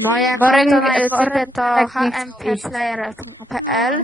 Moje Borek- konto na YouTube to hmpplayer.pl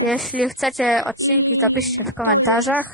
Jeśli chcecie odcinki, to piszcie w komentarzach.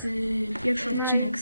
No i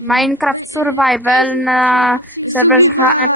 Minecraft Survival na serwerze HM.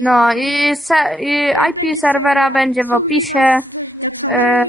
No i, se, i IP serwera będzie w opisie. Y,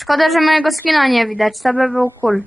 Szkoda, że mojego skina nie widać, to by był cool.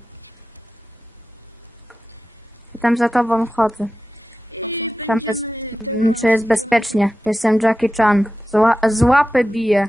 Ja tam za tobą chodzę. Tam bez, czy jest bezpiecznie? Jestem Jackie Chan. Z, ła, z łapy biję.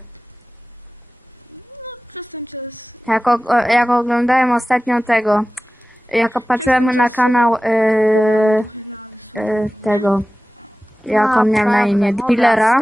Jak, og- jak oglądałem ostatnio tego, jak patrzyłem na kanał yy, yy, tego, jak No, on miał na imię, Modas, dealera,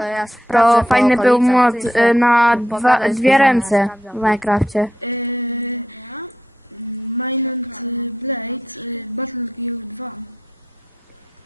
to fajny był mod se na dwa, dwie ręce w. Minecrafcie.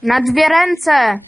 Na dwie ręce!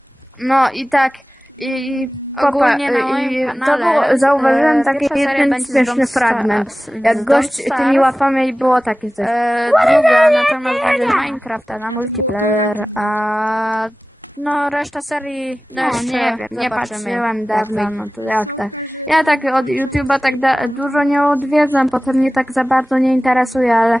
No i tak, i, i Ogólnie na i- moim i kanale, to było, zauważyłem e, taki pierwsza seria jeden śmieszny fragment. Jak gość Don't tymi Starve. łapami i było takie coś. E, druga natomiast będzie z Minecrafta na multiplayer, a no reszta serii no, No, nie wiem, nie patrzyłem dawno, no to jak tak. Ja tak od YouTube'a tak da- dużo nie odwiedzam, potem mnie tak za bardzo nie interesuje, ale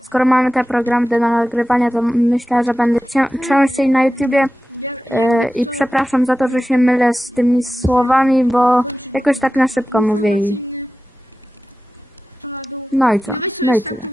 skoro mamy te programy do nagrywania, to myślę, że będę cię- częściej na YouTubie i przepraszam za to, że się mylę z tymi słowami, bo jakoś tak na szybko mówię i... No i co? No i tyle.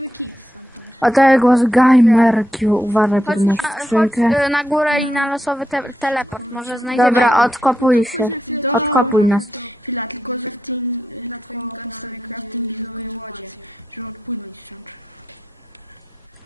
A to głos Gamerq, uważaj pod Chodź, na, chodź e, na górę i na losowy te teleport, może znajdziemy Dobra, jakąś- odkopuj się. Odkopuj nas.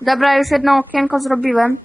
Dobra, już jedno okienko zrobiłem.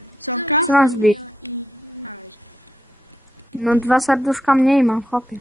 Co nas bij? No dwa serduszka mniej mam, chłopie.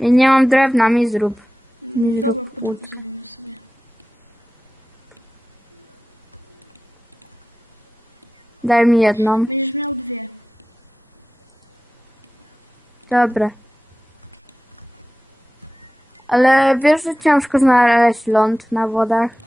I nie mam drewna, mi zrób. Mi zrób łódkę. Daj mi jedną. Dobra. Ale wiesz, że ciężko znaleźć ląd na wodach?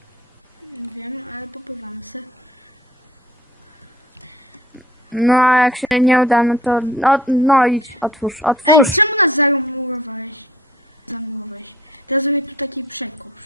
No, a jak się nie uda, no to... No, no idź, otwórz, otwórz!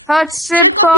Chodź szybko!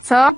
Co?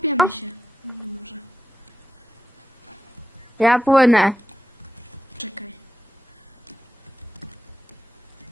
Ja płynę.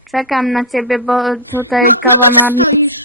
Czekam na ciebie, bo tutaj kałamarnic.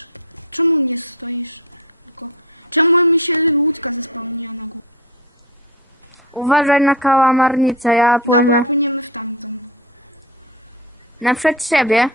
Uważaj na kałamarnicę, ja płynę. Naprzed siebie.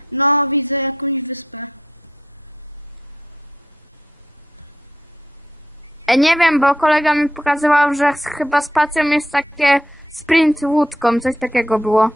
E, nie wiem, bo kolega mi pokazywał, że z- chyba spacją jest takie sprint łódką, coś takiego było.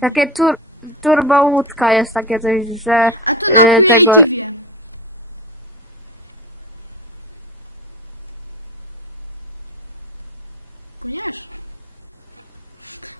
Takie tur turbo łódka jest takie coś, że y, tego.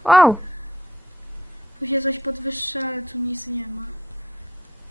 Wow!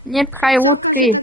Nie pchaj łódki.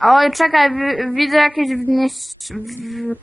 Oj, czekaj, wi- widzę jakieś wnieś... w...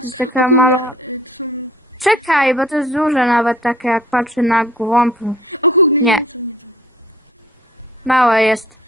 To jest taka mała... Czekaj, bo to jest duże nawet takie, jak patrzę na głąb. Nie. Małe jest.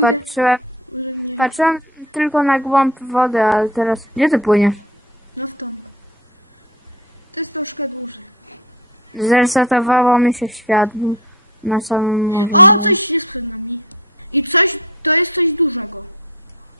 Patrzyłem... Patrzyłem tylko na głąb wody, ale teraz... Gdzie ty płyniesz? Zresetowało mi się świat, bo na samym morzu było.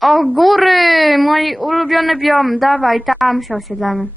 O, góry! Mój ulubiony biom. Dawaj, tam się osiedlamy.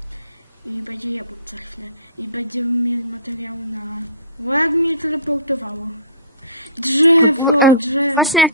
Właśnie,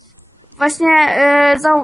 właśnie e, za,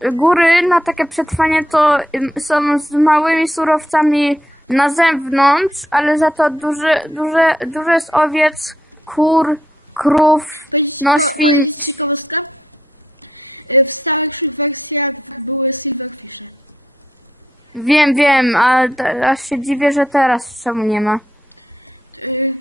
e, góry na takie przetrwanie to e, są z małymi surowcami na zewnątrz, ale za to duży, duże, duże jest owiec, kur, krów, no świń, Wiem, wiem, ale aż się dziwię, że teraz czemu nie ma.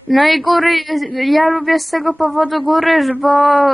No i góry, ja lubię z tego powodu góry, bo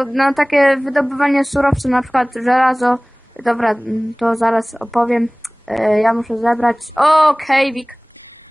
na takie wydobywanie surowców, na przykład żelazo, dobra, to zaraz opowiem. E, Ja muszę zebrać. O, kejwik.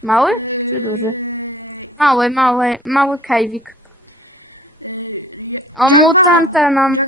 Mały czy duży? Mały, mały, mały kejwik. O, mutanta nam.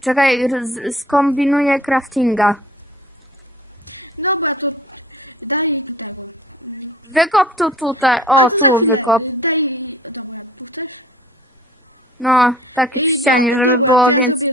Czekaj, skombinuję craftinga. Wykop tu tutaj. O, tu wykop. No, takie w ścianie, żeby było więcej.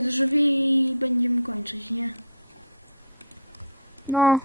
No.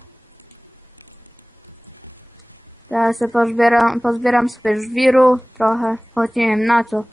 Teraz sobie pozbieram, pozbieram sobie żwiru trochę, choć nie wiem na co.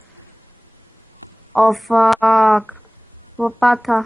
O fuck. Łopata.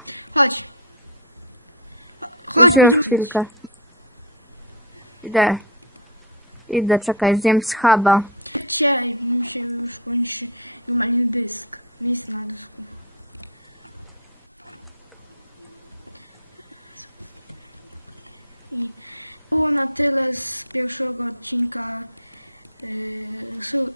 Już, już chwilkę. Idę. Idę, czekaj, zjem schaba.